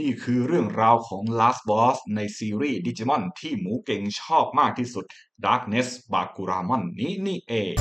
นี่คือเรื่องราวของ Last Boss ในซีรีส์ดิจิมอนที่หมูเก่งชอบมากที่สุด Darkness Bakuramon นี้นี่เอง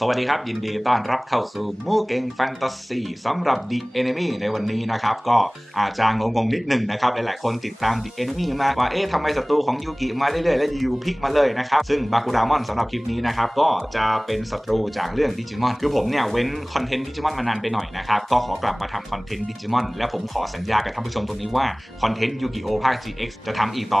สวัสดีครับ ยินดีต้อนรับเข้าสู่มูเก่งแฟนตาซีสำหรับ The Enemy ในวันนี้นะครับ ก็อาจจะงงๆนิดหนึ่งนะครับ หลายๆคนติดตาม The Enemy มาว่าเอ๊ะทำไมศัตรูของยูกิมาเรื่อยๆ แล้วยูพิกมาเลยนะครับ ซึ่งบากูดามอนสำหรับคลิปนี้นะครับ ก็จะเป็นศัตรูจากเรื่องดิจิมอน คือผมเนี่ย เว้นคอนเทนต์ดิจิมอนมานานไปหน่อยนะครับ ก็ขอกลับมาทำคอนเทนต์ดิจิมอนและผมขอสัญญากับท่านผู้ชมตรงนี้ว่าคอนเทนต์ยูกิโอภาค GX จะทำอีกต่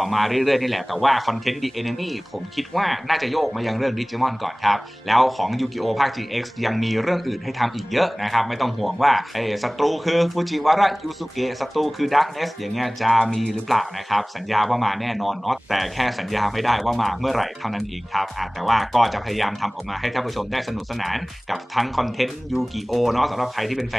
อมาเรื่อยๆนี่แหละแต่ว่าคอนเทนต์ The Enemy ผมคิดว่าน่าจะโยกมายังเรื่องดิจิมอนก่อนครับแล้วของยูกิโอภาค GX ยังมีเรื่องอื่นให้ทำอีกเยอะนะครับ ไม่ต้องห่วงว่าเออศัตรูคือฟูจิวาระยูสุเกะศัตรูคือดาร์กเนสอย่างเงี้ยจะมีหรือเปล่านะครับ สัญญาว่ามาแน่นอนเนาะแต่แค่สัญญาไม่ได้ว่ามาเมื่อไหร่เท่านั้นเองครับแต่ว่าก็จะพยายามทำออกมาให้ท่านผู้ชมได้สนุกสนาน กับทั้งคอนเทนต์ยูกิโอเนาะสำหรับใครที่เป็นแฟ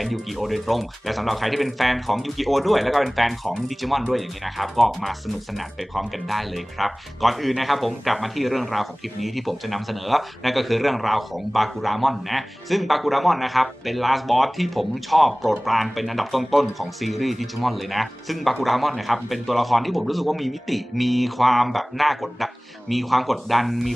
นยูกิโอโดยตรง และสำหรับใครที่เป็นแฟนของยูกิโอด้วย แล้วก็เป็นแฟนของดิจิมอนด้วยอย่างนี้นะครับก็มาสนุกสนานไปพร้อมกันได้เลยครับก่อนอื่นนะครับผมกลับมาที่เรื่องราวของคลิปนี้ที่ผมจะนำเสนอนั่นก็คือเรื่องราวของบากูรามอนนะ ซึ่งบากูรามอนนะครับเป็น last boss ที่ผมชอบโปรดปรานเป็นอันดับต้นๆของซีรีส์ดิจิมอนเลยนะ ซึ่งบากูรามอนนะครับเป็นตัวละครที่ผมรู้สึกว่ามีมิติมีความแบบน่ากดดันมีความกดดัน มี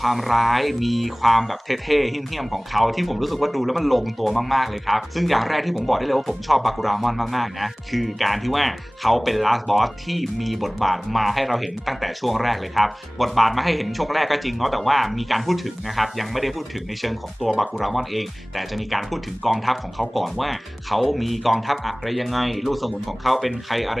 ความร้าย มีความแบบเท่ๆเหี้ยมๆของเขาที่ผมรู้สึกว่าดูแล้วมันลงตัวมากๆเลยครับ ซึ่งอย่างแรกที่ผมบอกได้เลยว่าผมชอบบากูรามอนมากๆนะคือการที่ว่าเขาเป็นลาสบอสที่มีบทบาทมาให้เราเห็นตั้งแต่ช่วงแรกเลยครับบทบาทมาให้เห็นช่วงแรกก็จริงเนาะแต่ว่ามีการพูดถึงนะครับยังไม่ได้พูดถึงในเชิงของตัวบากูรามอนเอง แต่จะมีการพูดถึงกองทัพของเขาก่อนว่า เขามีกองทัพอะไรยังไง ลูกสมุนของเขาเป็นใครอะไร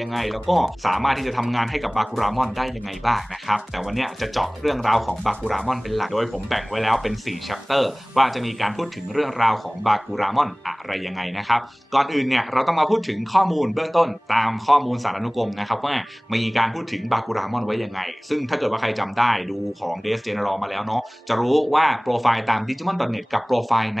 ยังไง แล้วก็สามารถที่จะทำงานให้กับบากูรามอนได้ยังไงบ้างนะครับ แต่วันนี้จะเจาะเรื่องราวของบากูรามอนเป็นหลัก โดยผมแบ่งไว้แล้วเป็น4 chapter ว่าจะมีการพูดถึงเรื่องราวของบากูรามอนอะไรยังไงนะครับ ก่อนอื่นเนี่ยเราต้องมาพูดถึงข้อมูลเบื้องต้นตามข้อมูลสารานุกรมนะครับว่ามีการพูดถึงบากูรามอนไว้ยังไง ซึ่งถ้าเกิดว่าใครจำได้ดูของ d e s General มาแล้วเนาะจะรู้ว่าโปรไฟล์ตาม Digimon.net กับโปรไฟล์ใ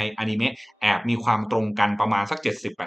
นอนิเมะแอบมีความตรงกันประมาณสัก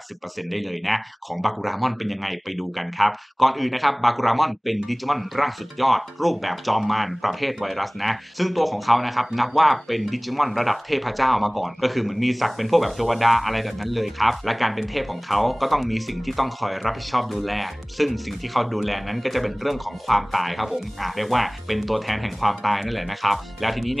70-80%ได้เลยนะของบากูรามอนเป็นยังไงไปดูกันครับ ก่อนอื่นนะครับบากูรามอนเป็นดิจิมอนร่างสุดยอด รูปแบบจอมมารประเภทไวรัสนะ ซึ่งตัวของเขานะครับนับว่าเป็นดิจิมอนระดับเทพเจ้ามาก่อน ก็คือเหมือนมีศักดิ์เป็นพวกแบบเทวดาอะไรแบบนั้นเลยครับ และการเป็นเทพของเขาก็ต้องมีสิ่งที่ต้องคอยรับผิดชอบดูแล ซึ่งสิ่งที่เขาดูแลนั้นก็จะเป็นเรื่องของความตายครับผมอ่าเรียกว่าเป็นตัวแทนแห่งความตายนั่นแหละนะครับแล้วทีนี้เ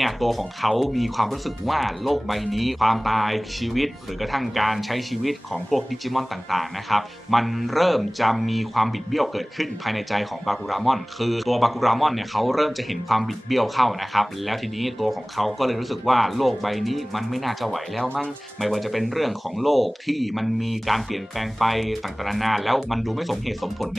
นี่ยตัวของเขามีความรู้สึกว่าโลกใบนี้ ความตายชีวิต หรือกระทั่งการใช้ชีวิตของพวกดิจิมอนต่างๆนะครับมันเริ่มจะมีความบิดเบี้ยวเกิดขึ้นภายในใจของบากูรามอน คือตัวบากูรามอนเนี่ยเขาเริ่มจะเห็นความบิดเบี้ยวเข้านะครับแล้วทีนี้ตัวของเขาก็เลยรู้สึกว่าโลกใบนี้มันไม่น่าจะไหวแล้วมั้งไม่ว่าจะเป็นเรื่องของโลกที่มันมีการเปลี่ยนแปลงไปต่างๆนานาแล้วมันดูไม่สมเหตุสมผลใ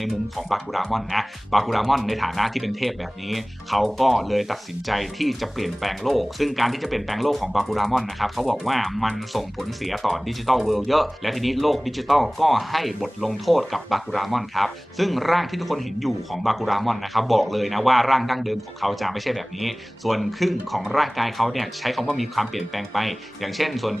นมุมของบากูรามอนนะบากูรามอนในฐานะที่เป็นเทพแบบนี้ เขาก็เลยตัดสินใจที่จะเปลี่ยนแปลงโลก ซึ่งการที่จะเปลี่ยนแปลงโลกของบากูรามอนนะครับเขาบอกว่ามันส่งผลเสียต่อดิจิทัลเวิลด์เยอะ และทีนี้โลกดิจิทัลก็ให้บทลงโทษกับบากูรามอนครับซึ่งร่างที่ทุกคนเห็นอยู่ของบากูรามอนนะครับบอกเลยนะว่าร่างดั้งเดิมของเขาจะไม่ใช่แบบนี้ ส่วนครึ่งของร่างกายเขาเนี่ยใช้คำว่ามีความเปลี่ยนแปลงไป อย่างเช่น ส่วนแ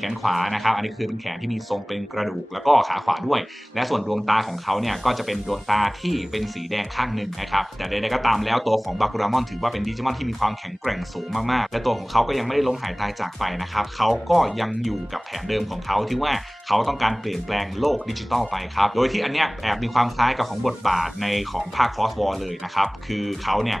ขนขวานะครับอันนี้คือเป็นแขนที่มีทรงเป็นกระดูกแล้วก็ขาขวาด้วย และส่วนดวงตาของเขาเนี่ยก็จะเป็นดวงตาที่เป็นสีแดงข้างหนึ่งนะครับแต่ใดๆก็ตามแล้วตัวของบากูรามอนถือว่าเป็นดิจิมอนที่มีความแข็งแกร่งสูงมากๆ และตัวของเขาก็ยังไม่ได้ล้มหายตายจากไปนะครับเขาก็ยังอยู่กับแผนเดิมของเขาที่ว่าเขาต้องการเปลี่ยนแปลงโลกดิจิทัลไปครับ โดยที่อันเนี้ยแอบมีความคล้ายกับของบทบาทในของภาค Cross War เลยนะครับ คือเขาเนี่ย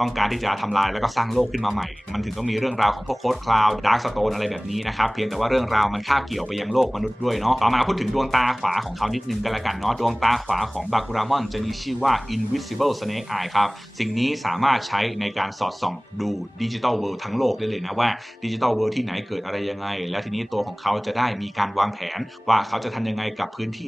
ต้องการที่จะทำลายแล้วก็สร้างโลกขึ้นมาใหม่ มันถึงต้องมีเรื่องราวของพวก Code Crown Dark Stone อะไรแบบนี้นะครับ เพียงแต่ว่าเรื่องราวมันคาบเกี่ยวไปยังโลกมนุษย์ด้วยเนาะ ต่อมาพูดถึงดวงตาขวาของเขานิดนึงกันละกันเนาะ ดวงตาขวาของบากูรามอนจะมีชื่อว่า Invisible Snake Eye ครับ สิ่งนี้สามารถใช้ในการสอดส่องดู Digital World ทั้งโลกได้เลยนะว่าดิจิทัลเวิลด์ที่ไหนเกิดอะไรยังไงแล้วทีนี้ตัวของเขาจะได้มีการวางแผน ว่าเขาจะทำยังไงกับพื้นที่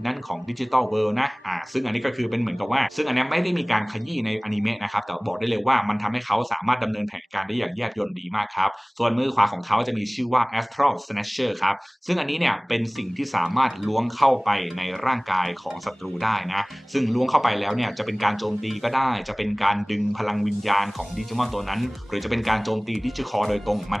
นั้นของดิจิทัลเวิลด์นะอ่าซึ่งอันนี้ก็คือเป็นเหมือนกับว่า ซึ่งอันนี้ไม่ได้มีการขยี้ในอนิเมะนะครับแต่บอกได้เลยว่ามันทำให้เขาสามารถดำเนินแผนการได้อย่างแยบยลดีมากครับส่วนมือขวาของเขาจะมีชื่อว่า Astral Snatcher ครับซึ่งอันนี้เนี่ยเป็นสิ่งที่สามารถล้วงเข้าไปในร่างกายของศัตรูได้นะ ซึ่งล้วงเข้าไปแล้วเนี่ยจะเป็นการโจมตีก็ได้ จะเป็นการดึงพลังวิญญาณของดิจิมอนตัวนั้น หรือจะเป็นการโจมตี DigiCore โดยตรงมัน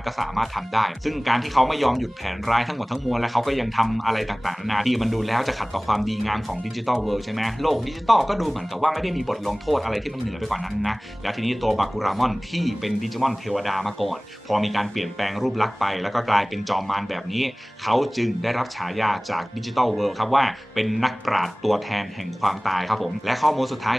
ก็สามารถทำได้ ซึ่งการที่เขาไม่ยอมหยุยุดแผนร้ายทั้งหมดทั้งมวลและเขาก็ยังทำอะไรต่างๆนานาที่มันดูแล้วจะขัดต่อความดีงามของ Digital World ใช่ไหมโลกดิจิทัลก็ดูเหมือนกับว่าไม่ได้มีบทลงโทษอะไรที่มันเหนือไปกว่านั้นนะ แล้วทีนี้ตัวบากุรามอนที่เป็นดิจิมอนเทวดามาก่อน พอมีการเปลี่ยนแปลงรูปลักษณ์ไป แล้วก็กลายเป็นจอมมารแบบนี้ เขาจึงได้รับฉายาจาก Digital World ครับว่าเป็นนักปราชญ์ตัวแทนแห่งความตายครับผมและข้อมูลสุดท้าย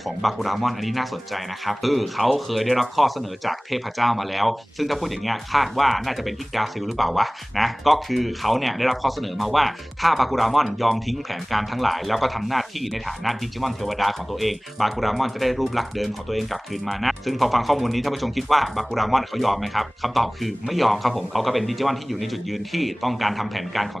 ของบากุรามอนอันนี้น่าสนใจนะครับคือเขาเคยได้รับข้อเสนอจากเทพเจ้ามาแล้ว ซึ่งถ้าพูดอย่างเงี้ยคาดว่าน่าจะเป็นอิกดราซิลหรือเปล่าวะนะก็คือเขาเนี่ยได้รับข้อเสนอมาว่าถ้าบากุรามอนยอมทิ้งแผนการทั้งหลาย แล้วก็ทำหน้าที่ในฐานะดิจิมอนเทวดาของตัวเองบากุรามอนจะได้รูปลักษณ์เดิมของตัวเองกลับคืนมานะ ซึ่งพอฟังข้อมูลนี้ท่านผู้ชมคิดว่าบากุรามอนเขายอมไหมครับคำตอบคือไม่ยอมครับผมเขาก็เป็นดิจิมอนที่อยู่ในจุดยืนที่ต้องการทำแผนการของ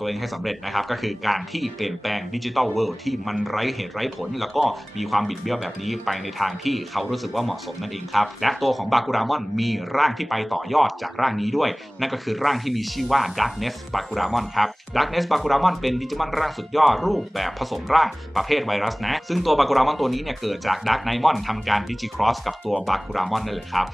ตัวเองให้สำเร็จนะครับก็คือการที่เปลี่ยนแปลง Digital World ที่มันไร้เหตุไร้ผล แล้วก็มีความบิดเบี้ยวแบบนี้ไปในทางที่เขารู้สึกว่าเหมาะสมนั่นเองครับและตัวของบากุรามอนมีร่างที่ไปต่อยอดจากร่างนี้ด้วย นั่นก็คือร่างที่มีชื่อว่า Darkness บากุรามอนครับ Darkness บากุรามอนเป็นดิจิมอนร่างสุดยอดรูปแบบผสมร่างประเภทไวรัสนะ ซึ่งตัวบากุรามอนตัวนี้เนี่ยเกิดจากดาร์กไนมอนทำการ DigiXros กับตัวบากุรามอนนั่นแหละครับ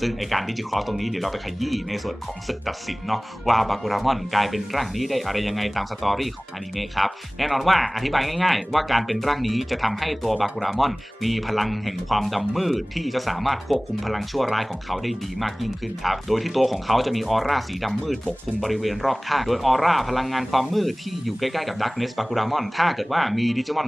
ซึ่งไอ้การ DigiXros ตรงนี้เดี๋ยวเราไปขยี้ในส่วนของศึกตัดสินเนาะว่าบากุรามอนกลายเป็นร่างนี้ได้อะไรยังไงตาม story ของอนิเมะครับ แน่นอนว่าอธิบายง่าย ๆ ว่าการเป็นร่างนี้จะทำให้ตัวบากุรามอนมีพลังแห่งความดำมืดที่จะสามารถควบคุมพลังชั่วร้ายของเขาได้ดีมากยิ่งขึ้นครับ โดยที่ตัวของเขาจะมีออร่าสีดำมืดปกคลุมบริเวณรอบข้างโดยออร่าพลังงานความมืดที่อยู่ใกล้ๆกับดักเนสบากุรามอนถ้าเกิดว่ามีดิจิมอน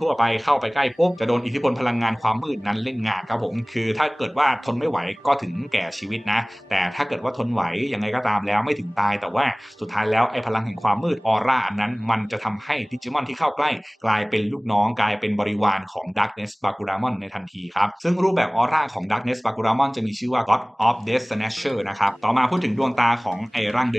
ทั่วไปเข้าไปใกล้ปุ๊บจะโดนอิทธิพลพลังงานความมืดนั้นเล่นงานครับผม คือถ้าเกิดว่าทนไม่ไหวก็ถึงแก่ชีวิตนะ แต่ถ้าเกิดว่าทนไหวยังไงก็ตามแล้วไม่ถึงตายแต่ว่าสุดท้ายแล้วไอ้พลังแห่งความมืดออร่าอันนั้นมันจะทำให้ดิจิมอนที่เข้าใกล้ กลายเป็นลูกน้องกลายเป็นบริวารของดักเนสบากุรามอนในทันทีครับซึ่งรูปแบบออร่าของดักเนสบากุรามอนจะมีชื่อว่า God of Death Snatcher นะครับต่อมาพูดถึงดวงตาของไอ้ร่างเ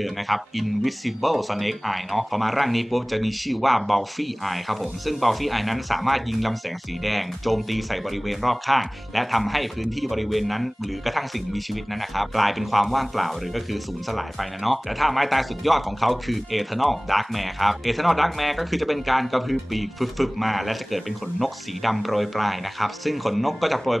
ดิมนะครับ Invisible Snake Eye เนาะพอมาร่างนี้ปุ๊บจะมีชื่อว่า b a l f y Eye ครับผมซึ่ง b a l f y Eye นั้นสามารถยิงลำแสงสีแดง โจมตีใส่บริเวณรอบข้าง และทำให้พื้นที่บริเวณนั้น หรือกระทั่งสิ่งมีชีวิตนั้นนะครับกลายเป็นความว่างเปล่าหรือก็คือสูญสลายไปนะเนาะและถ้าไม้ตายสุดยอดของเขาคือ Eternal Darkmare ครับ Eternal Darkmare ก็คือจะเป็นการกระพือปีกฟึบๆมา และจะเกิดเป็นขนนกสีดำโปรยปรายนะครับซึ่งขนนกก็จะโปรย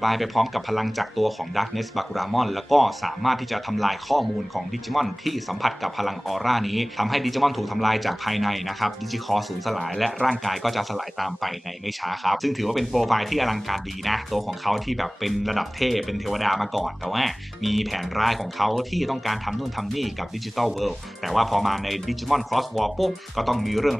ปรายไปพร้อมกับพลังจากตัวของ Darkness Bakuramon แล้วก็สามารถที่จะทำลายข้อมูลของดิจิมอนที่สัมผัสกับพลังออร่านี้ทำให้ดิจิมอนถูกทำลายจากภายในนะครับ DigiCore สูญสลายและร่างกายก็จะสลายตามไปในไม่ช้าครับ ซึ่งถือว่าเป็นโปรไฟล์ที่อลังการดีนะ ตัวของเขาที่แบบเป็นระดับเทพเป็นเทวดามาก่อน แต่ว่ามีแผนร้ายของเขาที่ต้องการทำนู่นทำนี่กับ Digital World แต่ว่าพอมาในดิจิมอน Xros Wars ปุ๊บก็ต้องมีเรื่อง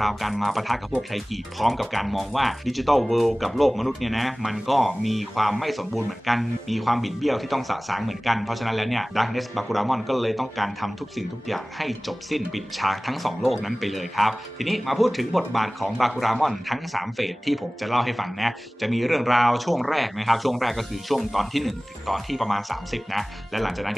ราวการมาปะทะกับพวกไทกิพร้อมกับการมองว่า Digital World กับโลกมนุษย์เนี่ยนะมันก็มีความไม่สมบูรณ์เหมือนกัน มีความบิดเบี้ยวที่ต้องสะสางเหมือนกันเพราะฉะนั้นแล้วเนี่ยดักเนสบากุรามอนก็เลยต้องการทำทุกสิ่งทุกอย่างให้จบสิ้นปิดฉากทั้ง 2 โลกนั้นไปเลยครับ ทีนี้มาพูดถึงบทบาทของบากุรามอนทั้ง 3 เฟสที่ผมจะเล่าให้ฟังนะ จะมีเรื่องราวช่วงแรกนะครับ ช่วงแรกก็คือช่วงตอนที่ 1 ถึงตอนที่ประมาณ 30 นะ และหลังจากนั้น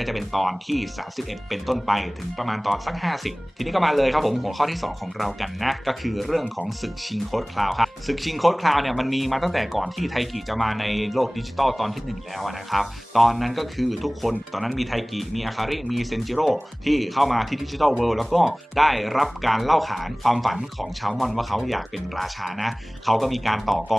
ก็จะเป็นตอนที่ 31 เป็นต้นไปถึงประมาณตอนสัก 50 ทีนี้ก็มาเลยครับผมหัวข้อที่ 2 ของเรากันนะ ก็คือเรื่องของศึกชิงโคดคลาวครับศึกชิงโคดคลาวเนี่ยมันมีมาตั้งแต่ก่อนที่ไทกิจะมาในโลกดิจิตอลตอนที่ 1 แล้วนะครับตอนนั้นก็คือทุกคนตอนนั้นมีไทกิมีอาคาริมีเซนจิโร่ที่เข้ามาที่ Digital World แล้วก็ได้รับการเล่าขานความฝันของชาวท์มอนว่าเขาอยากเป็นราชานะ เขาก็มีการต่อก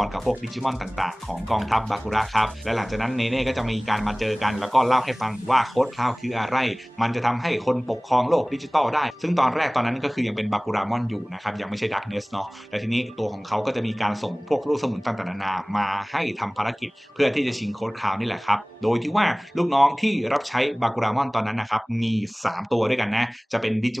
รกับพวกดิจิมอนต่าง ๆ ของกองทัพบาคุระครับ และหลังจากนั้นเนเน่ก็จะมีการมาเจอกัน แล้วก็เล่าให้ฟังว่า Code Crown คืออะไร มันจะทำให้คนปกครองโลกดิจิตอลได้ ซึ่งตอนแรกตอนนั้นก็คือยังเป็นบาคุรามอนอยู่นะครับ ยังไม่ใช่ Darkness เนาะและทีนี้ตัวของเขาก็จะมีการส่งพวกลูกสมุนต่างๆนานามาให้ทำภารกิจ เพื่อที่จะชิง Code Crown นี่แหละครับ โดยที่ว่าลูกน้องที่รับใช้บาคุรามอนตอนนั้นนะครับมี 3 ตัวด้วยกันนะ จะเป็นดิจิ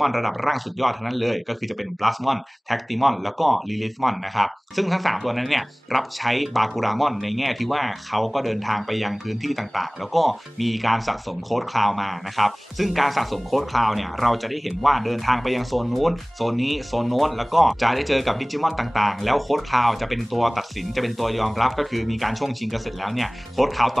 มอนระดับร่างสุดยอดทั้งนั้นเลย ก็คือจะเป็นบลาสท์มอนแท็กติมอนแล้วก็ลิลิสมอนนะครับซึ่งทั้ง 3 ตัวนั้นเนี่ยรับใช้บากูรามอนในแง่ที่ว่าเขาก็เดินทางไปยังพื้นที่ต่างๆ แล้วก็มีการสะสม Code Crown มานะครับซึ่งการสะสม Code Crown เนี่ยเราจะได้เห็นว่าเดินทางไปยังโซนนู้นโซนนี้โซนโน้นแล้วก็จะได้เจอกับดิจิมอนต่างๆ แล้ว Code Crown จะเป็นตัวตัดสินจะเป็นตัวยอมรับ ก็คือมีการช่วงชิงกันเสร็จแล้วเนี่ย Code Crown ต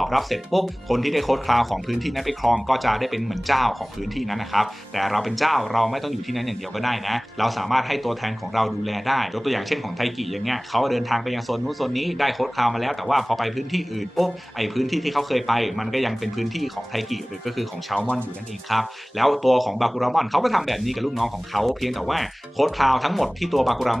อบรับเสร็จปุ๊บคนที่ได้ Code Crown ของพื้นที่นั้นไปครองก็จะได้เป็นเหมือนเจ้าของพื้นที่นั้นนะครับแต่เราเป็นเจ้าเราไม่ต้องอยู่ที่นั้นอย่างเดียวก็ได้นะ เราสามารถให้ตัวแทนของเราดูแลได้ยกตัวอย่างเช่นของไทกิอย่างเงี้ยเขาเดินทางไปยังโซนนู้นโซนนี้ได้โค้ดคลาวมาแล้ว แต่ว่าพอไปพื้นที่อื่นปุ๊บไอพื้นที่ที่เขาเคยไป มันก็ยังเป็นพื้นที่ของไทกิหรือก็คือของชาวมอนอยู่นั่นเองครับแล้วตัวของบากุรามอนเขาก็ทำแบบนี้กับลูกน้องของเขาเพียงแต่ว่าโค้ดคลาวทั้งหมดที่ตัวบากุรา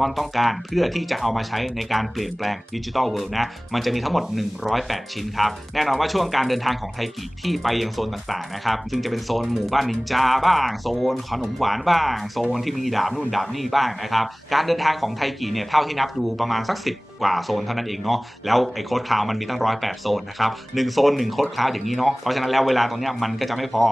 มอนต้องการ เพื่อที่จะเอามาใช้ในการเปลี่ยนแปลงดิจิทัลเวิลด์นะมันจะมีทั้งหมด 108 ชิ้นครับแน่นอนว่าช่วงการเดินทางของไทกิที่ไปยังโซนต่างๆนะครับซึ่งจะเป็นโซนหมู่บ้านนินจาบ้าง โซนขนมหวานบ้างโซนที่มีดาบนู่นดาบนี่บ้างนะครับ การเดินทางของไทกิเนี่ยเท่าที่นับดูประมาณสัก10 ว่าโซนเท่านั้นเองเนาะแล้วไอ้ Code Crown มันมีตั้งร้อยแปดโซนนะครับหนึ่งโซนหนึ่ง Code Crown อย่างนี้เนาะเพราะฉะนั้นแล้วเวลาตรงเนี้ยมันก็จะไม่พอ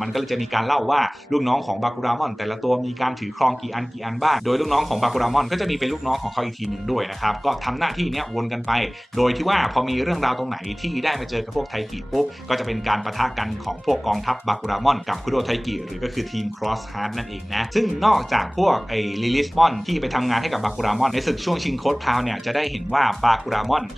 มันก็เลยจะมีการเล่าว่าลูกน้องของบาคูรามอน แต่ละตัวมีการถือครองกี่อันกี่อันบ้างโดยลูกน้องของบาคูรามอนก็จะมีเป็นลูกน้องของเขาอีกทีหนึ่งด้วยนะครับก็ทำหน้าที่เนี้ยวนกันไป โดยที่ว่าพอมีเรื่องราวตรงไหนที่ได้มาเจอกับพวกไทกิปุ๊บก็จะเป็นการปะทะกันของพวกกองทัพบาคูรามอน กับคุโดไทกิหรือก็คือทีม Xros Heart นั่นเองนะซึ่งนอกจากพวกไอ้ลิลิสมอนที่ไปทำงานให้กับบาคูรามอนในศึกช่วงชิง Code Crown เนี่ยจะได้เห็นว่าบาคูรามอน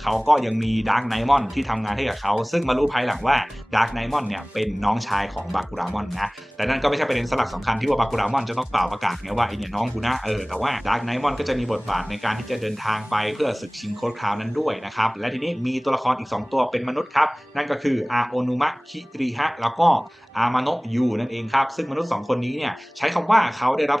เขาก็ยังมีดาร์กไนมอนที่ทำงานให้กับเขา ซึ่งมารู้ภายหลังว่าดาร์กไนมอนเนี่ยเป็นน้องชายของบาคูรามอนนะ แต่นั่นก็ไม่ใช่ประเด็นสลักสำคัญที่ว่าบาคูรามอนจะต้องเป่าประกาศไงว่าไอเนี่ยน้องกูนะเออแต่ว่าดาร์กไนมอนก็จะมีบทบาทในการที่จะเดินทางไปเพื่อศึกชิง Code Crown นั้นด้วยนะครับและทีนี้มีตัวละครอีก 2 ตัวเป็นมนุษย์ครับนั่นก็คืออาโอนุมะคิริฮะแล้วก็อามาโนะยูนั่นเองครับซึ่งมนุษย์ 2 คนนี้เนี่ยใช้คำว่าเขาได้รับ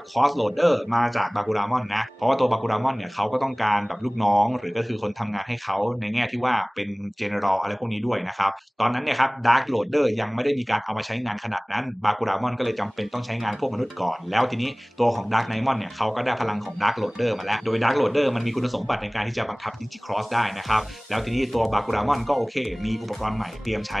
Xros Loader มาจากบาคูรามอนนะเพราะว่าตัวบาคูรามอนเนี่ยเขาก็ต้องการแบบลูกน้องหรือก็คือคนทำงานให้เขาในแง่ที่ว่าเป็นGeneral อะไรพวกนี้ด้วยนะครับ ตอนนั้นเนี่ยครับ Dark Loader ยังไม่ได้มีการเอามาใช้งานขนาดนั้นบาคูรามอนก็เลยจำเป็นต้องใช้งานพวกมนุษย์ก่อน แล้วทีนี้ตัวของดาร์กไนมอนเนี่ยเขาก็ได้พลังของ Dark Loader มาแล้ว โดย Dark Loader มันมีคุณสมบัติในการที่จะบังคับ DigiXros ได้นะครับ แล้วทีนี้ตัวบาคูรามอนก็โอเค มีอุปกรณ์ใหม่เตรียมใช้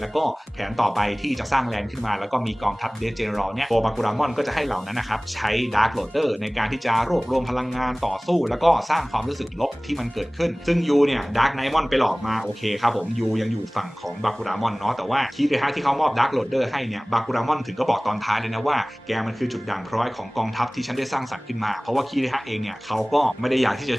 แล้วก็แผนต่อไปที่จะสร้าง Land ขึ้นมา แล้วก็มีกองทัพ Death General เนี่ยตัวบาคูรามอนก็จะให้เหล่านั้นนะครับใช้ Dark Loader ในการที่จะรวบรวมพลังงานต่อสู้ แล้วก็สร้างความรู้สึกลบที่มันเกิดขึ้นซึ่งยูเนี่ยดาร์กไนมอนไปหลอกมาโอเคครับผมยูยังอยู่ฝั่งของบาคูรามอนเนาะแต่ว่าคิริฮะที่เขามอบ Dark Loader ให้เนี่ยบาคูรามอนถึงก็บอกตอนท้ายเลยนะว่าแกมันคือจุดด่างพร้อยของกองทัพที่ฉันได้สร้างสรรค์ขึ้นมา เพราะว่าคีเรฮะเองเนี่ยเขาก็ไม่ได้อยากที่จะ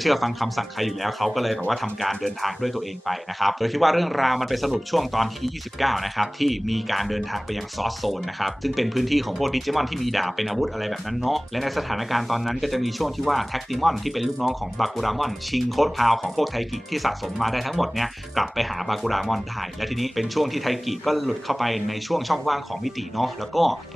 เชื่อฟังคำสั่งใครอยู่แล้วเขาก็เลยแบบว่าทำการเดินทางด้วยตัวเองไปนะครับโดยที่ว่าเรื่องราวมันไปสรุปช่วงตอนที่ 29 นะครับที่มีการเดินทางไปยังซอสโซนนะครับซึ่งเป็นพื้นที่ของพวกดิจิมอนที่มีดาบเป็นอาวุธอะไรแบบนั้นเนาะและในสถานการณ์ตอนนั้นก็จะมีช่วงที่ว่าแท็กติมอนที่เป็นลูกน้องของบากูรามอนชิงโคดพาวของพวกไทกิที่สะสมมาได้ทั้งหมดเนี่ยกลับไปหาบากูรามอนได้และทีนี้เป็นช่วงที่ไทกิก็หลุดเข้าไปในช่วงช่องว่างของมิติเนาะแล้วก็ก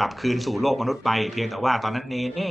ลับคืนสู่โลกมนุษย์ไป เพียงแต่ว่าตอนนั้นเนเน่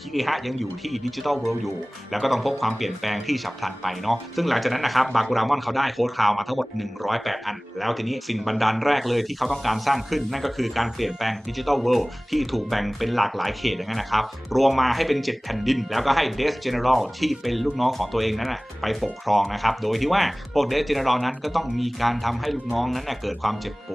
คิริฮะยังอยู่ที่ Digital World อยู่ แล้วก็ต้องพบความเปลี่ยนแปลงที่ฉับพลันไปเนาะซึ่งหลังจากนั้นนะครับบากูรามอนเขาได้ Code Crown มาทั้งหมด 108 อัน แล้วทีนี้สิ่งบันดาลแรกเลยที่เขาต้องการสร้างขึ้น นั่นก็คือการเปลี่ยนแปลง Digital World ที่ถูกแบ่งเป็นหลากหลายเขตอย่างนั้นนะครับรวมมาให้เป็น 7 แผ่นดิน แล้วก็ให้ Death General ที่เป็นลูกน้องของตัวเองนั้นนะไปปกครองนะครับ โดยที่ว่าพวก Death General นั้นก็ต้องมีการทำให้ลูกน้องนั้นเกิดความเจ็บป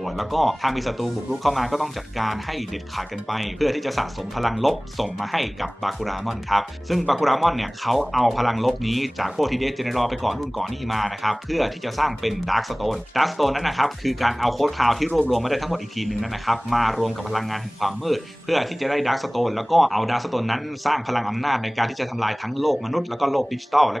วด แล้วก็ถ้ามีศัตรูบุกรุกเข้ามาก็ต้องจัดการให้เด็ดขาดกันไป เพื่อที่จะสะสมพลังลบส่งมาให้กับบาคูรามอนครับ ซึ่งบาคูรามอนเนี่ยเขาเอาพลังลบนี้จากพวกที่ Death General ไปก่อนนู่นก่อนนี่มานะครับเพื่อที่จะสร้างเป็น Dark Stone Dark Stone นั้นนะครับคือการเอา Code Crown ที่รวบรวมมาได้ทั้งหมดอีกทีหนึ่งนั่นนะครับมารวมกับพลังงานแห่งความมืด เพื่อที่จะได้ Dark Stone แล้วก็เอา Dark Stone นั้นสร้างพลังอำนาจในการที่จะทำลายทั้งโลกมนุษย์แล้วก็โลกดิจิตอลแล้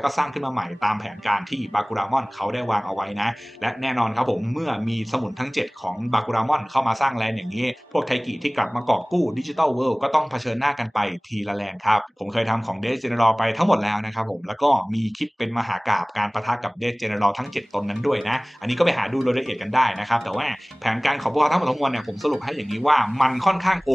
วก็สร้างขึ้นมาใหม่ตามแผนการที่บาคูรามอนเขาได้วางเอาไว้นะ และแน่นอนครับผมเมื่อมีสมุนทั้ง 7 ของบาคูรามอนเข้ามาสร้าง Land อย่างนี้ พวกไทกิที่กลับมากอบกู้ Digital World ก็ต้องเผชิญหน้ากันไปทีละ Land ครับ ผมเคยทำของ Death General ไปทั้งหมดแล้วนะครับผมแล้วก็มีคลิปเป็นมหากาพย์การปะทะกับ Death General ทั้ง 7 ตนนั้นด้วยนะ อันนี้ก็ไปหาดูรายละเอียดกันได้นะครับแต่ว่าแผนการของพวกเขาทั้งหมดทั้งมวลเนี่ยผมสรุปให้อย่างนี้ว่ามันค่อนข้างโอ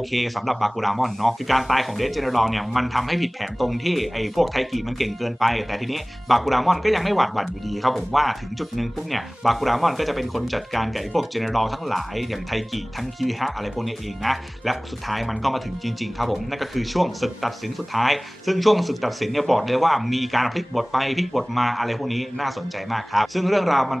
เคสำหรับบาคูรามอนเนาะคือการตายของ Death General เนี่ยมันทำให้ผิดแผนตรงที่ไอ้พวกไทกิมันเก่งเกินไป แต่ทีนี้บาคูรามอนก็ยังไม่หวาดหวั่นอยู่ดีครับผมว่าถึงจุดหนึ่งปุ๊บเนี่ยบาคูรามอนก็จะเป็นคนจัดการกับไอ้พวก General ทั้งหลายอย่างไทกิทั้งคิริฮะอะไรพวกนี้เองนะและสุดท้ายมันก็มาถึงจริง ๆ ครับผมนั่นก็คือช่วงศึกตัดสินสุดท้าย ซึ่งช่วงศึกตัดสินเนี่ยบอกเลยว่ามีการพลิกบทไปพลิกบทมาอะไรพวกนี้น่าสนใจมากครับ ซึ่งเรื่องราวมัน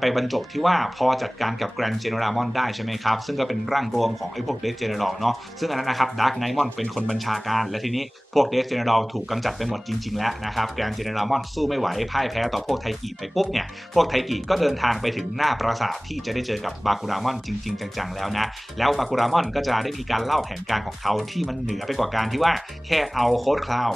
ไปบรรจบที่ว่าพอจัดการกับแกรนด์เจเนอรามอนได้ใช่ไหมครับซึ่งก็เป็นร่างรวมของไอ้พวก Death General เนาะซึ่งอันนั้นนะครับดาร์กไนมอนเป็นคนบัญชาการ และทีนี้พวก Death General ถูกกำจัดไปหมดจริง ๆ แล้วนะครับแกรนด์เจเนอรามอนสู้ไม่ไหวพ่ายแพ้ต่อพวกไทกิไปปุ๊บเนี่ยพวกไทกิก็เดินทางไปถึงหน้าปราสาทที่จะได้เจอกับบาคูรามอนจริง ๆ จังๆแล้วนะ แล้วบาคูรามอนก็จะได้มีการเล่าแผนการของเขาที่มันเหนือไปกว่าการที่ว่าแค่เอา Code Crown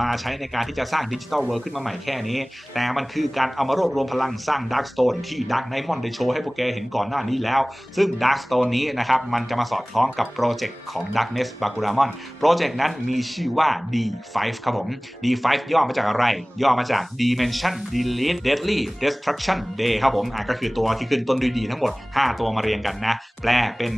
มาใช้ในการที่จะสร้าง Digital World ขึ้นมาใหม่แค่นี้ แต่มันคือการเอามารวบรวมพลังสร้าง Dark Stone ที่ดาร์กไนมอนได้โชว์ให้พวกแกเห็นก่อนหน้านี้แล้ว ซึ่ง Dark Stone นี้นะครับมันจะมาสอดคล้องกับโปรเจกต์ของ Darkness b a k u r a m o n โปรเจกต์นั้นมีชื่อว่า D5 ครับผม D5 ย่อมาจากอะไร ย่อมาจาก Dimension Delete Deadly Destruction Day ครับผมอะก็คือตัวที่ขึ้นต้นด้วยดีทั้งหมด 5 ตัวมาเรียงกันนะ แปลเป็น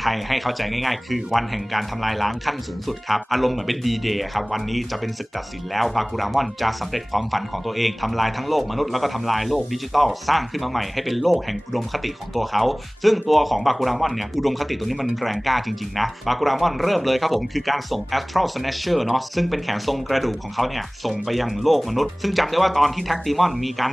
ไทยให้เข้าใจง่ายๆ คือวันแห่งการทำลายล้างขั้นสูงสุดครับ อารมณ์เหมือนเป็น D-Day ครับ วันนี้จะเป็นศึกตัดสินแล้วบากูรามอนจะสำเร็จความฝันของตัวเองทำลายทั้งโลกมนุษย์แล้วก็ทำลายโลกดิจิตอลสร้างขึ้นมาใหม่ให้เป็นโลกแห่งอุดมคติของตัวเขา ซึ่งตัวของบากูรามอนเนี่ยอุดมคติตัวนี้มันแรงกล้าจริงๆนะบากูรามอนเริ่มเลยครับผมคือการส่ง Astral Snatcher เนาะซึ่งเป็นแขนทรงกระดูกของเขาเนี่ยส่งไปยังโลกมนุษย์ ซึ่งจำได้ว่าตอนที่แท็กติมอนมีการ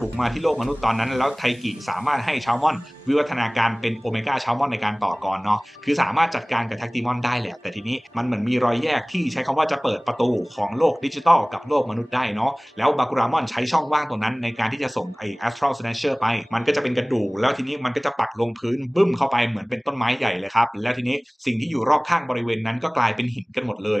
บุกมาที่โลกมนุษย์ตอนนั้นแล้วไทกิสามารถให้ชาวท์มอนวิวัฒนาการเป็นโอเมก้าชาวท์มอนในการต่อกรเนาะคือสามารถจัดการกับแท็กติมอนได้แหละแต่ทีนี้มันเหมือนมีรอยแยกที่ใช้คำว่าจะเปิดประตูของโลกดิจิตอลกับโลกมนุษย์ได้เนาะแล้วบากูรามอนใช้ช่องว่างตรงนั้นในการที่จะส่งไอ Astral Snatcher ไป มันก็จะเป็นกระดูกแล้วทีนี้มันก็จะปักลงพื้นบึ้มเข้าไปเหมือนเป็นต้นไม้ใหญ่เลยครับ แล้วทีนี้สิ่งที่อยู่รอบข้างบริเวณนั้นก็กลายเป็นหินกันหมดเลย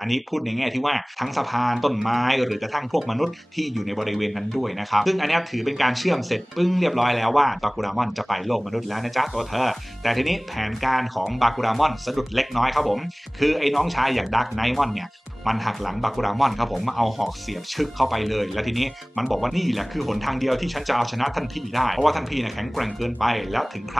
อันนี้พูดในแง่ที่ว่าทั้งสะพานต้นไม้หรือกระทั่งพวกมนุษย์ที่อยู่ในบริเวณนั้นด้วยนะครับซึ่งอันนี้ถือเป็นการเชื่อมเสร็จปึ้งเรียบร้อยแล้วว่าบากูรามอนจะไปโลกมนุษย์แล้วนะจ๊ะตัวเธอ แต่ทีนี้แผนการของบากูรามอนสะดุดเล็กน้อยครับผม คือไอ้น้องชายอย่างดักไนมอนเนี่ยมันหักหลังบากูรามอนครับผมมาเอาหอกเสียบชึกเข้าไปเลย แล้วทีนี้มันบอกว่านี่แหละคือหนทางเดียวที่ฉันจะเอาชนะท่านพี่ได้ เพราะว่าท่านพี่เนี่ยแข็งแกร่งเกินไป แล้วถึงคร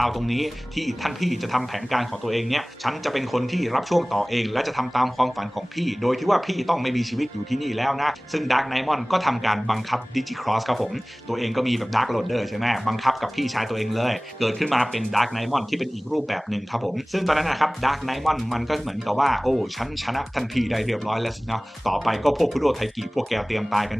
าวตรงนี้ที่ท่านพี่จะทำแผนการของตัวเองเนี่ย ฉันจะเป็นคนที่รับช่วงต่อเอง และจะทำตามความฝันของพี่ โดยที่ว่าพี่ต้องไม่มีชีวิตอยู่ที่นี่แล้วนะ ซึ่งดาร์กไนมอนก็ทำการบังคับดิจิครอสครับผม ตัวเองก็มีแบบ Dark Loader ใช่ไหมบังคับกับพี่ชายตัวเองเลย เกิดขึ้นมาเป็นดาร์กไนมอนที่เป็นอีกรูปแบบหนึ่งครับผม ซึ่งตอนนั้นนะครับดาร์กไนมอนมันก็เหมือนกับว่าโอ้ฉันชนะท่านพี่ได้เรียบร้อยแล้วสินะต่อไปก็พวกคุโดไทกิพวกแกเตรียมตายกัน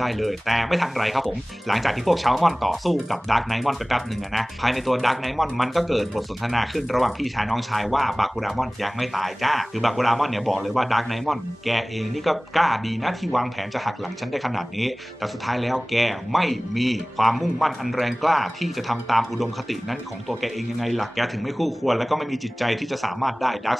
ได้เลย แต่ไม่ทันไรครับผม หลังจากที่พวกชาวท์มอนต่อสู้กับดาร์กไนมอนไปแป๊บหนึ่งนะภายในตัวดาร์กไนมอนมันก็เกิดบทสนทนาขึ้นระหว่างพี่ชายน้องชายว่าบากูรามอนยังไม่ตายจ้าคือบากูรามอนเนี่ยบอกเลยว่าดาร์กไนมอนแกเองนี่ก็กล้าดีนะที่วางแผนจะหักหลังฉันได้ขนาดนี้ แต่สุดท้ายแล้วแกไม่มีความมุ่งมั่นอันแรงกล้าที่จะทำตามอุดมคตินั้นของตัวแกเองยังไงหล่ะแกถึงไม่คู่ควร แล้วก็ไม่มีจิตใจที่จะสามารถได้ Dark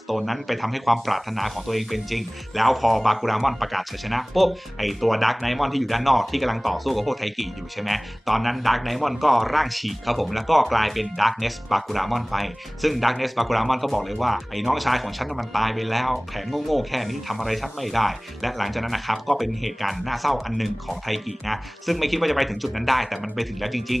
Stone นั้นไปทำให้ความปรารถนาของตัวเองเป็นจริง แล้วพอบากูรามอนประกาศชัยชนะปุ๊บไอตัวดาร์กไนมอนที่อยู่ด้านนอกที่กำลังต่อสู้กับพวกไทกิอยู่ใช่ไหมตอนนั้นดาร์กไนมอนก็ร่างฉีกครับผมแล้วก็กลายเป็นดาร์กเนสบากูรามอนไป ซึ่งดาร์กเนสบากูรามอนก็บอกเลยว่าไอ้น้องชายของฉันมันตายไปแล้ว แผนโง่ๆแค่นี้ทำอะไรฉันไม่ได้ และหลังจากนั้นนะครับก็เป็นเหตุการณ์น่าเศร้าอันหนึ่งของไทกินะซึ่งไม่คิดว่าจะไปถึงจุดนั้นได้ แต่มันไปถึงแล้วจริง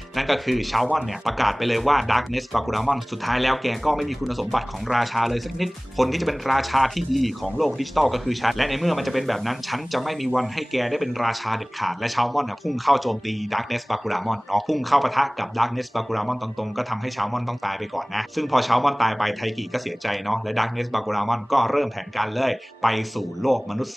ๆนั่นก็คือชาวมอนเนี่ยประกาศไปเลยว่าดาร์กเนสบากูรามอนสุดท้ายแล้วแกก็ไม่มีคุณสมบัติของราชาเลยสักนิด คนที่จะเป็นราชาที่ดีของโลกดิจิตอลก็คือฉัน และในเมื่อมันจะเป็นแบบนั้น ฉันจะไม่มีวันให้แกได้เป็นราชาเด็ดขาด และชาวมอนเนี่ยพุ่งเข้าโจมตีดาร์กเนสบากูรามอนเนาะพุ่งเข้าปะทะกับดาร์กเนสบากูรามอนตรงๆก็ทำให้ชาวมอนต้องตายไปก่อนนะ ซึ่งพอชาวมอนตายไปไทกิก็เสียใจเนาะและดาร์กเนสบากูรามอนก็เริ่มแผนการเลย ไปสู่โลกมนุษย์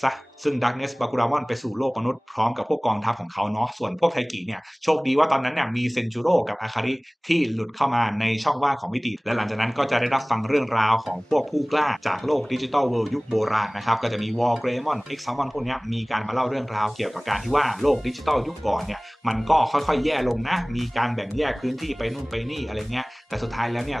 ซะ ซึ่งดักเนสบากูรามอนไปสู่โลกมนุษย์พร้อมกับพวกกองทัพของเขาเนาะส่วนพวกไทกิเนี่ยโชคดีว่าตอนนั้นเนี่ยมีเซนจูโร่กับอาคาริที่หลุดเข้ามาในช่องว่างของมิติ และหลังจากนั้นก็จะได้รับฟังเรื่องราวของพวกผู้กล้าจากโลก Digital World ยุคโบราณนะครับก็จะมีวอลเกรมอนเอ็กซ์มอนพวกนี้มีการมาเล่าเรื่องราวเกี่ยวกับการที่ว่าโลกดิจิตอลยุคก่อนเนี่ยมันก็ค่อยๆ แย่ลงนะ มีการแบ่งแยกพื้นที่ไปนู่นไปนี่อะไรเงี้ยแต่สุดท้ายแล้วเนี่ย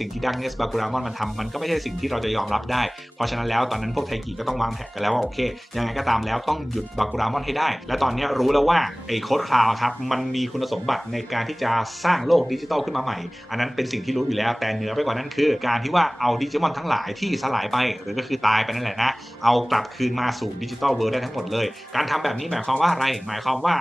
สิ่งที่ดักเนสบากูรามอนมันทำมันก็ไม่ใช่สิ่งที่เราจะยอมรับได้ เพราะฉะนั้นแล้วตอนนั้นพวกไทกิก็ต้องวางแผนกันแล้วว่าโอเค ยังไงก็ตามแล้วต้องหยุดบากูรามอนให้ได้ และตอนนี้รู้แล้วว่าไอ้ Code Crown ครับมันมีคุณสมบัติในการที่จะสร้างโลกดิจิตอลขึ้นมาใหม่ อันนั้นเป็นสิ่งที่รู้อยู่แล้ว แต่เหนือไปกว่านั้นคือ การที่ว่าเอาดิจิมอนทั้งหลายที่สลายไปหรือก็คือตายไปนั่นแหละนะเอากลับคืนมาสู่ Digital World ได้ทั้งหมดเลย การทำแบบนี้หมายความว่าอะไร หมายความว่า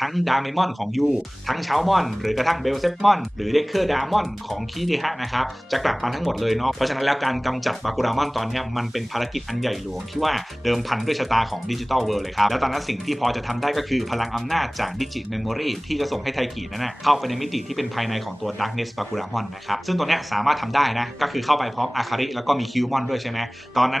ทั้งดามมอนของยูทั้งเชลมอน หรือกระทั่งเบลเซปมอน หรือเดคเคอร์ดามอนของคีดิฮะนะครับจะกลับมาทั้งหมดเลยเนาะเพราะฉะนั้นแล้วการกำจัดบากูรามอนตอนนี้มันเป็นภารกิจอันใหญ่หลวงที่ว่าเดิมพันด้วยชะตาของ Digital World เลยครับแล้วตอนนั้นสิ่งที่พอจะทำได้ก็คือพลังอำนาจจากดิจิเมมโมรีที่จะส่งให้ไทกินั้นนะเข้าไปในมิติที่เป็นภายในของตัว Darkness บากูรามอน นะครับซึ่งตัวนี้สามารถทำได้นะก็คือเข้าไปพร้อมอาคาริแล้วก็มีคิวมอนด้วยใช่ไหมตอนนั้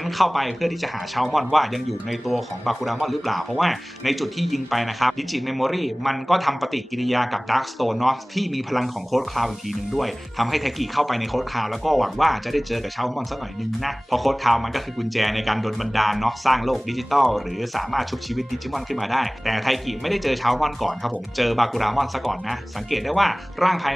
นเข้าไปเพื่อที่จะหาชาวมอนว่ายังอยู่ในตัวของบากูรามอนหรือเปล่า เพราะว่าในจุดที่ยิงไปนะครับดิจิเมมโมรีมันก็ทำปฏิกิริยากับ Dark Stone เนาะที่มีพลังของ Code Crown อีกทีหนึ่งด้วยทำให้ไทกิเข้าไปใน Code Crown แล้วก็หวังว่าจะได้เจอกับชาวมอนสักหน่อยนึงนะพอ Code Crown มันก็คือกุญแจในการดลบันดาลเนาะสร้างโลกดิจิตอลหรือสามารถชุบชีวิตดิจิมอนขึ้นมาได้ แต่ไทกิไม่ได้เจอชาวมอนก่อนครับผมเจอบากูรามอนซะก่อนนะ สังเกตได้ว่าร่างภาย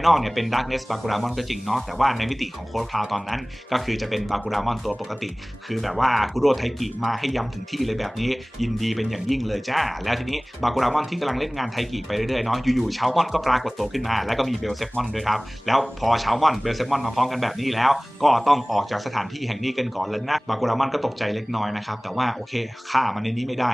นอกเนี่ยเป็นดาร์กเนสบากูรามอนก็จริงเนาะแต่ว่าในมิติของ Code Crown ตอนนั้น ก็คือจะเป็นบากูรามอนตัวปกติ คือแบบว่าคุโดไทกิมาให้ย้ำถึงที่เลยแบบนี้ยินดีเป็นอย่างยิ่งเลยจ้า แล้วทีนี้บากูรามอนที่กำลังเล่นงานไทกิไปเรื่อยๆเนาะอยู่ๆชาวมอนก็ปรากฏตัวขึ้นมา แล้วก็มีเบลเซฟมอนด้วยครับแล้วพอชาวมอนเบลเซฟมอนมาพร้อมกันแบบนี้แล้ว ก็ต้องออกจากสถานที่แห่งนี้กันก่อนแล้วนะบากูรามอนก็ตกใจเล็กน้อยนะครับแต่ว่าโอเคฆ่ามันในนี้ไม่ได้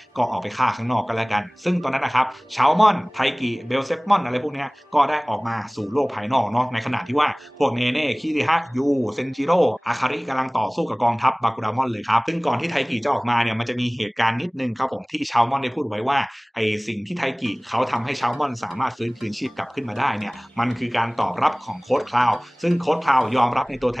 ก็ออกไปฆ่าข้างนอกกันแล้วกัน ซึ่งตอนนั้นนะครับชาวมอนไทกิเบลเซฟมอนอะไรพวกนี้ก็ได้ออกมาสู่โลกภายนอกเนาะในขณะที่ว่าพวกเนเน่คิริฮะยูเซนจูโร่อาคาริกำลังต่อสู้กับกองทัพบากุรามอนเลยครับซึ่งก่อนที่ไทกิจะออกมาเนี่ยมันจะมีเหตุการณ์นิดนึงครับผมที่ชาวมอนได้พูดไว้ว่าไอสิ่งที่ไทกิเขาทำให้ชาวมอนสามารถฟื้นคืนชีพกลับขึ้นมาได้เนี่ยมันคือการตอบรับของ Code Crown ซึ่ง Code Crown ยอมรับในตัวไท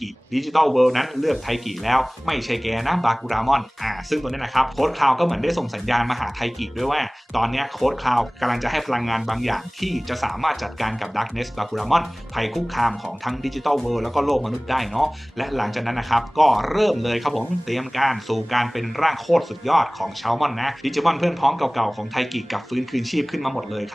กิ Digital World นั้นเลือกไทกิแล้วไม่ใช่แกนะบากูรามอนอ่าซึ่งตัวนี้นะครับ Code Crown ก็เหมือนได้ส่งสัญญาณมาหาไทกิด้วยว่า ตอนนี้ Code Crown กำลังจะให้พลังงานบางอย่างที่จะสามารถจัดการกับดักเนสบากูรามอนภัยคุกคามของทั้ง Digital World แล้วก็โลกมนุษย์ได้เนาะและหลังจากนั้นนะครับก็เริ่มเลยครับผมเตรียมการสู่การเป็นร่างโคตรสุดยอดของชาวมอนนะดิจิมอนเพื่อนพ้องเก่าๆของไทกิกับฟื้นคืนชีพขึ้นมาหมดเลยค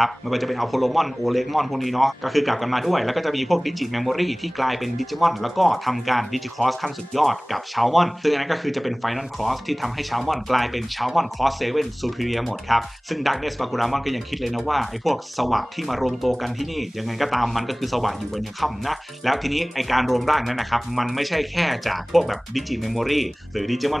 รับไม่ว่าจะเป็นอัลโพโลมอนโอเล็กมอนพวกนี้เนาะก็คือกลับกันมาด้วย แล้วก็จะมีพวกดิจิเมมโมรีที่กลายเป็นดิจิมอน แล้วก็ทำการดิจิครอสขั้นสุดยอดกับชาวมอนซึ่งอันนั้นก็คือจะเป็น Final Cross ที่ทำให้ชาวมอนกลายเป็นชาวมอน Cross Seven Superior Mode ครับ ซึ่งดักเนสบากูรามอนก็ยังคิดเลยนะว่าไอ้พวกสวัสดที่มารวมตัวกันที่นี่ยังไงก็ตามมันก็คือสวัสดอยู่กันยังค่ำนะ แล้วทีนี้ไอการรวมร่างนั้นนะครับมันไม่ใช่แค่จากพวกแบบดิจิเมมโมรีหรือดิจิมอน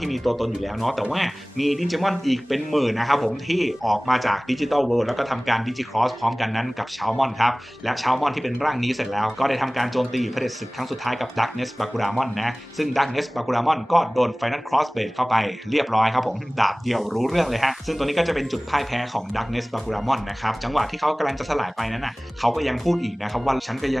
ที่มีตัวตนอยู่แล้วเนาะแต่ว่ามีดิจิมอนอีกเป็นหมื่นนะครับผมที่ออกมาจาก Digital World แล้วก็ทำการดิจิครอสพร้อมกันนั้นกับชาวมอนครับและชาวมอนที่เป็นร่างนี้เสร็จแล้วก็ได้ทำการโจมตีเผด็จศึกครั้งสุดท้ายกับดักเนสบากูรามอนนะ ซึ่งดักเนสบากูรามอนก็โดน Final Cross Blade เข้าไปเรียบร้อยครับผม ดาบเดียวรู้เรื่องเลยฮะ ซึ่งตัวนี้ก็จะเป็นจุดพ่ายแพ้ของดักเนสบากูรามอนนะครับ จังหวะที่เขากำลังจะสลายไปนั้นน่ะเขาก็ยังพูดอีกนะครับว่าฉันก็ยั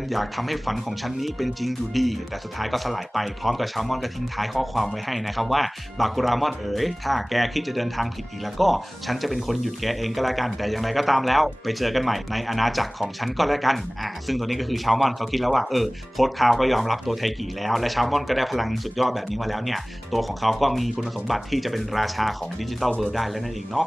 งอยากทำให้ฝันของฉันนี้เป็นจริงอยู่ดี แต่สุดท้ายก็สลายไปพร้อมกับชาวมอนก็ทิ้งท้ายข้อความไว้ให้นะครับว่าบากูรามอนเอ๋ยถ้าแกคิดจะเดินทางผิดอีกแล้วก็ ฉันจะเป็นคนหยุดแกเองก็แล้วกัน แต่อย่างไรก็ตามแล้ว ไปเจอกันใหม่ในอาณาจักรของฉันก็แล้วกันอ่าซึ่งตัวนี้ก็คือชาวมอนเขาคิดแล้วว่าเออCode Crown ก็ยอมรับตัวไทกิแล้ว และชาวมอนก็ได้พลังสุดยอดแบบนี้มาแล้วเนี่ย ตัวของเขาก็มีคุณสมบัติที่จะเป็นราชาของ Digital World ได้แล้วนั่นเองเนาะ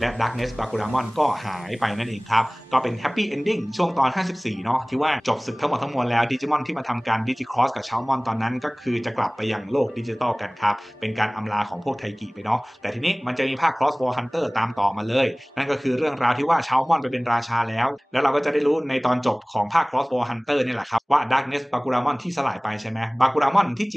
และดักเนสบากูรามอนก็หายไปนั่นเองครับ ก็เป็น happy ending ช่วงตอน 54 เนาะที่ว่าจบศึกทั้งหมดทั้งมวลแล้วดิจิมอนที่มาทำการดิจิครอสกับชาวมอนตอนนั้น ก็คือจะกลับไปยังโลกดิจิตอลกันครับ เป็นการอำลาของพวกไทกิไปเนาะ แต่ทีนี้มันจะมีภาค Cross War Hunter ตามต่อมาเลย นั่นก็คือเรื่องราวที่ว่าชาวมอนไปเป็นราชาแล้ว แล้วเราก็จะได้รู้ในตอนจบของภาค Cross War Hunter นี่แหละครับว่า Darkness บากูรามอนที่สลายไปใช่ไหมบากูรามอนที่จ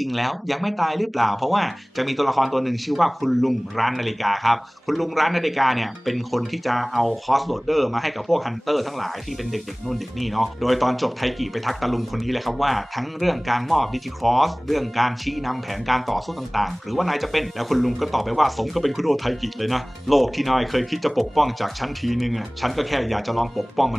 ริงแล้วยังไม่ตายหรือเปล่า เพราะว่าจะมีตัวละครตัวหนึ่งชื่อว่าคุณลุงร้านนาฬิกาครับ คุณลุงร้านนาฬิกาเนี่ยเป็นคนที่จะเอาคอสโ l เดอร์มาให้กับพวกฮันเตอร์ทั้งหลายที่เป็นเด็กๆนู่นเด็กนี่เนาะโดยตอนจบไทกิไปทักตาลุงคนนี้เลยครับว่าทั้งเรื่องการมอบดิจิครอสเรื่องการชี้นำแผนการต่อสู้ต่างๆ หรือว่านายจะเป็นแล้วคุณลุงก็ตอบไปว่าสมก็เป็นคุโดไทกิเลยนะโลกที่นายเคยคิดจะปกป้องจากฉันทีนึงอะฉันก็แค่อยากจะลองปกป้องมั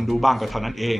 นดูบ้างก็เท่านั้นเอง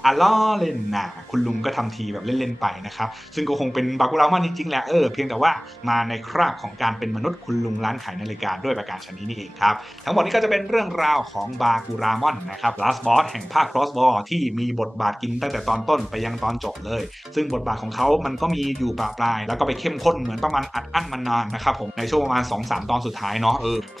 อะล้อเล่นนะคุณลุงก็ทำทีแบบเล่นๆไปนะครับ ซึ่งก็คงเป็นบากุรามอนจริงๆแหละเออเพียงแต่ว่ามาในคราบของการเป็นมนุษย์คุณลุงร้านขายนาฬิกาด้วยประการชนี้นี่เองครับ ทั้งหมดนี้ก็จะเป็นเรื่องราวของบากุรามอนนะครับลาสบอสแห่งภาค Cross War ที่มีบทบาทกินตั้งแต่ตอนต้นไปยังตอนจบเลย ซึ่งบทบาทของเขามันก็มีอยู่ปลาปลาย แล้วก็ไปเข้มข้นเหมือนประมาณอัดอั้นมานานนะครับผมในช่วงประมาณ 2-3 ตอนสุดท้ายเนาะเออผ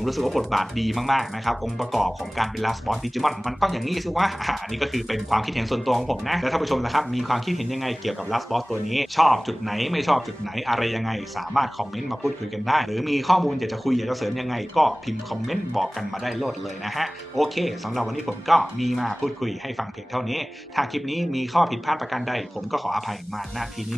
มรู้สึกว่าบทบาทดีมากๆนะครับองค์ประกอบของการเป็นลาสบอสดิจิมอนมันต้องอย่างนี้สิว่าอันนี้ก็คือเป็นความคิดเห็นส่วนตัวของผมนะ แล้วถ้าผู้ชมนะครับ มีความคิดเห็นยังไงเกี่ยวกับลัสบอสตัวนี้ ชอบจุดไหนไม่ชอบจุดไหนอะไรยังไง สามารถคอมเมนต์มาพูดคุยกันได้ หรือมีข้อมูลอยากจะคุยอยากจะเสริมยังไง ก็พิมพ์คอมเมนต์บอกกันมาได้โลดเลยนะฮะโอเคสำหรับวันนี้ผมก็มีมาพูดคุยให้ฟังเพียงเท่านี้ ถ้าคลิปนี้มีข้อผิดพลาดประการใด ผมก็ขออภัยมาณทีนี้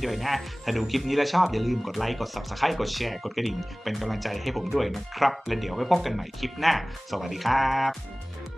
ด้วยนะถ้าดูคลิปนี้แล้วชอบอย่าลืมกดไลค์กด subscribe กดแชร์กดกระดิ่งเป็นกำลังใจให้ผมด้วยนะครับและเดี๋ยวไว้พบกันใหม่คลิปหน้า สวัสดีครับ